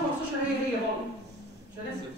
315 هي هي برضه. مش هنفرق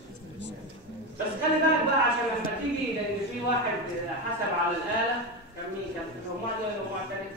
بس خلي بالك بقى عشان لما تيجي لأن في واحد حسب على الآلة. كان مين؟ كان في مجموعه دي ولا مجموعه ثانية؟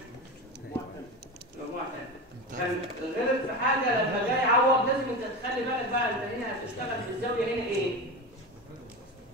مجموعه ثانية كان غلط في حاجة لما جاي يعوض لازم أنت تخلي بالك بقى أنت هنا هتشتغل في الزاوية هنا إيه؟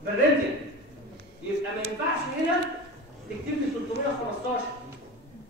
بالراديان يبقى ما ينفعش هنا تكتب لي 315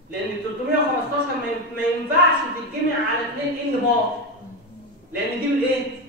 لأن 315 ما ين- ما ينفعش تتجمع على 2 ان بار لأن دي بالايه؟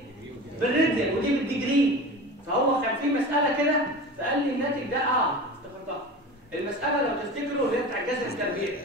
بالراديان ودي بال degree فهو كان في مسألة كده فقال لي الناتج ده آه افتكرتها. المسألة لو تفتكروا اللي هي بتاع الجذر التربيعي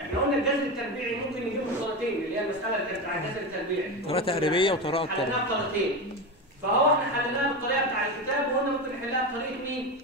إحنا قلنا الجذر التربيعي ممكن نجيبه بطريقتين اللي هي المسألة اللي كانت بتاع الجذر التربيعي طريقة تقريبية وطريقة حلناها بطريقتين فهو إحنا حلناها بالطريقة بتاع الكتاب وقلنا ممكن نحلها بطريقة مين؟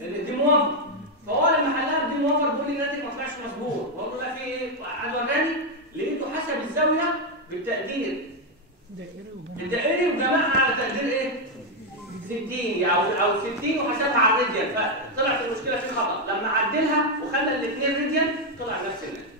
الدي موفر فهو لما حلها بدي موفر بيقول لي الناتج ما طلعش مظبوط. بقول له لا في إيه؟ قعد وراني لقيته حسب الزاوية بالتقدير الدائري وجمعها على تقدير إيه؟ 60 أو أو 60 وحسبها على الراديان فطلعت المشكلة في خطأ لما عدلها وخلى الاثنين راديان طلع نفس الناتج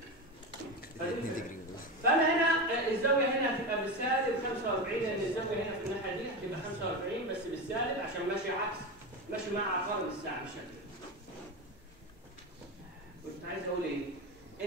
فأنا هنا الزاوية هنا هتبقى بالسالب 45 لأن الزاوية هنا في الناحية دي هتبقى 45 بس بالسالب عشان ماشي عكس ماشي مع عقارب الساعة ده. كنت عايز أقول إيه؟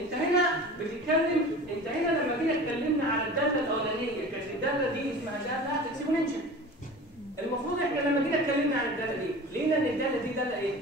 انت هنا بتتكلم انت هنا لما جينا اتكلمنا على الدالة الأولانية كانت الدالة دي اسمها دالة exponential المفروض إحنا لما جينا اتكلمنا عن الدالة دي لقينا إن الدالة دي دالة إيه؟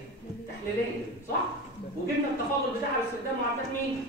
تحليلية صح؟ وجبنا التفاضل بتاعها باستخدام معادلات مين؟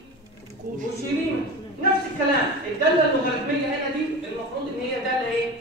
كوشي ريمان نفس الكلام الدالة اللوغاريتمية هنا دي المفروض إن هي دالة إيه؟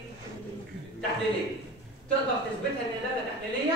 تحليلية تقدر تثبتها إن هي دالة تحليلية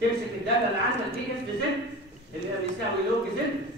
تمسك الدالة عندك دي f z اللي هي بيساوي لوج زد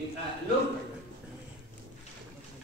يبقى لوج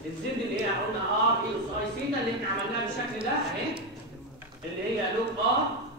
الزد اللي هي قلنا r e أس i theta اللي إحنا عملناها بالشكل ده اهي. اللي هي log r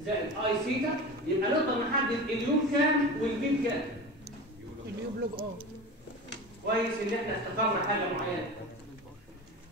زائد i theta يبقى نقدر نحدد ال u كام وال v كام. ال u ب log آه كويس إن إحنا افتكرنا حاجة معينة.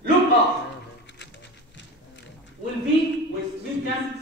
لوب اب وال v وال v كام؟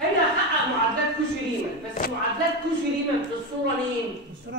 هنا حقق معادلات كوشي ريمان. بس معادلات كوشي ريمان في الصورة مين؟ الصورة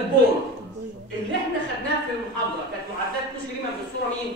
ال- القطبية اللي إحنا خدناها في المحاضرة كانت معادلات كوشي ريمان في الصورة مين؟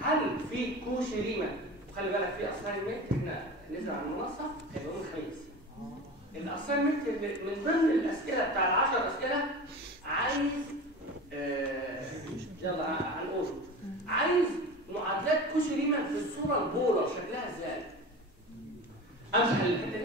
هل في كوشي ريمان خلي بالك في assignment إحنا نزل على المنصة هيبقى يوم الخميس. ال assignment من ضمن الأسئلة بتاع العشر أسئلة عايز آه يلا هنقول عايز معادلات كوشي ريمان في الصورة ال polar شكلها إزاي امسح الحته دي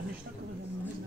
هنشتغل بالنسبة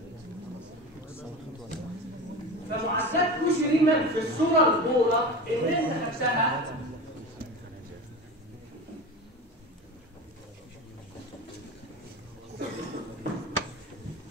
فمعادلات كوشي ريمان في الصورة ال polar اللي انت خدتها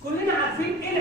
كلنا عارفين إيه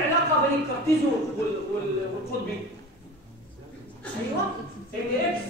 وال- والقطبي أيوه. إن x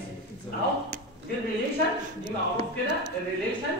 اهو دي ال relation دي معروف كده ال relation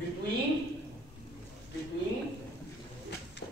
between between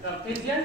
Cartesian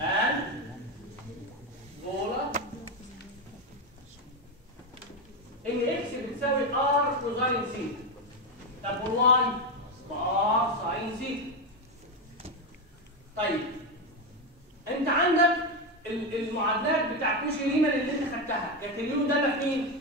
and polar إن x بتساوي r cosine theta طب وال y ب r sine theta طيب انت عندك ال- المعادلات بتاع كوشي ريمان اللي انت خدتها. كانت ال u داله في مين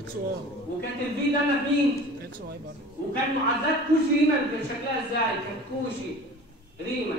x y وكانت ال v داله في مين x y برضه. وكان معادلات كوشي ريمان كان شكلها إزاي؟ كانت كوشي ريمان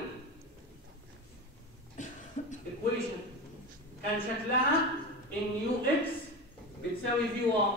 equation كان شكلها إن u x بتساوي v y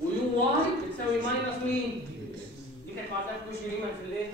و u y بتساوي minus مين؟ دي كانت معادلات كوشي ريمان في الايه؟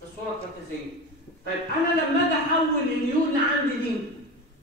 في الصورة الكارتيزية. طيب أنا لما أجي أحول ال u اللي عندي دي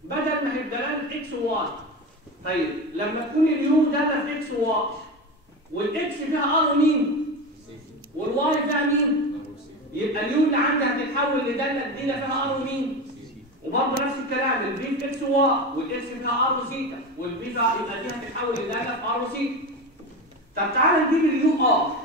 بدل ما هي بدلالة x و y. طيب لما تكون اليو داله في إكس وواي والإكس فيها آر ومين؟ والواي فيها مين؟ يبقى ال u اللي عندي هتتحول لداله جديده فيها r ومين؟ وبرضه نفس الكلام البي في إكس وواي والإكس فيها آر وثيتا والبي يبقى دي هتتحول لداله في r و theta طب تعالى نجيب ال u r.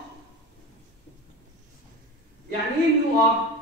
يعني إيه ال u r؟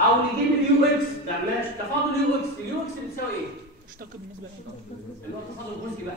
أو نجيب ال u x. طب ماشي تفاضل يو إكس. اليو إكس بتساوي إيه؟ اشتق بالنسبة لي اللي هو تفاضل جزئي بقى.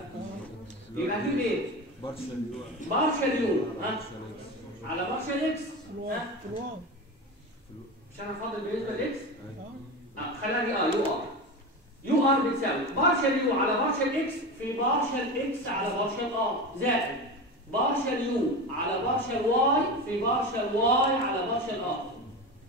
يبقى هجيب إيه؟ partial u. partial u ها؟ على partial x. ها؟ مش أنا فاضل بالنسبة ل x آه آه، خلينا دي آه u r u r بتساوي partial u على partial x في partial x على partial r. زائد partial u على partial y في partial y على partial r.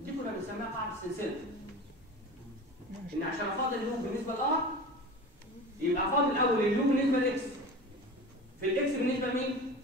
دي كنا بنسميها قاعدة السلسله إن عشان أفاضل ال u بالنسبة ل r يبقى أفاضل الأول اليو بالنسبة لاكس في الاكس بالنسبة لمين؟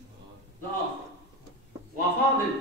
لار وأفاضل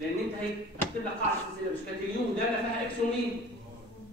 لأن أنت هي هتكتب لك قاعدة السلسله مش كانت ال u داله فيها x ومين؟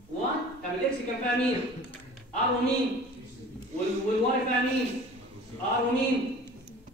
1 طب ال x كان فيها مين؟ r ومين؟ وال- وال y فيها مين؟ r ومين؟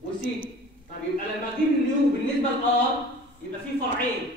وسي طب يبقى لما أجيب ال u بالنسبة ل r يبقى في فرعين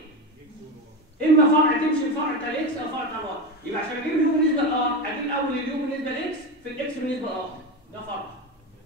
إما فرع تمشي الفرع بتاع ال x أو فرع بتاع ال y. يبقى عشان أجيب اليو بالنسبة لار أجيب الأول اليو بالنسبة لإكس في الإكس بالنسبة لار ده فرع.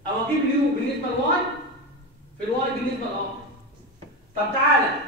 أو أجيب اليو بالنسبة لواي في الواي بالنسبة لار طب تعالى.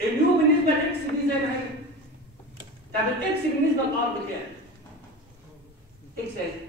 ال u بالنسبة ل x دي زي ما هي. طب ال x بالنسبة لل r بكام؟ x اهي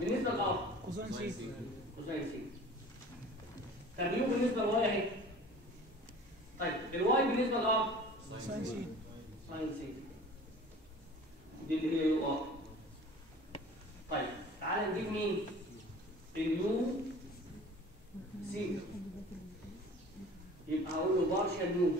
بالنسبة لل r cosine theta. cosine theta. طب u بالنسبة لل y أهي. طيب ال y بالنسبة لل r sine theta دي اللي هي u r طيب تعالى نجيب مين؟ ال u سي يبقى هقول له partial u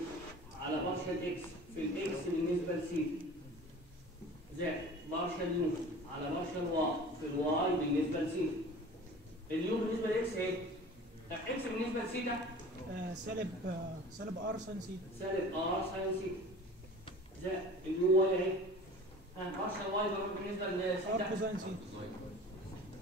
على partial x في ال x بالنسبة لسي زائد partial u على partial y في ال y بالنسبة ل theta ال u بالنسبة ل x اهي طب x بالنسبة لسي ده آه، سالب سالب r sine theta. سالب r sine theta. زائد ال u y اهي ها partial y بروح بالنسبة ل theta r ده cosine theta.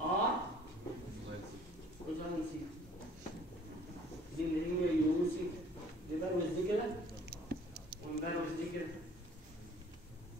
r cosine theta. دي اللي هي u theta. دي بروز دي كده. ونبروز دي كده.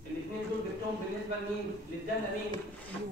الاثنين دول جبتهم بالنسبة لمين؟ للداله مين؟ u.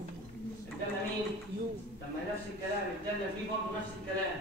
الداله مين؟ u. طب ما نفس الكلام الداله v برضه نفس الكلام.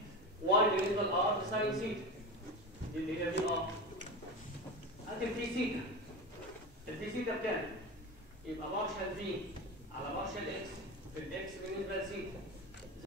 y بالنسبة ل r ب sine theta دي اللي هي v r هات ال v theta ال v theta بكام؟ يبقى partial v على partial x في ال x بالنسبة لسيتا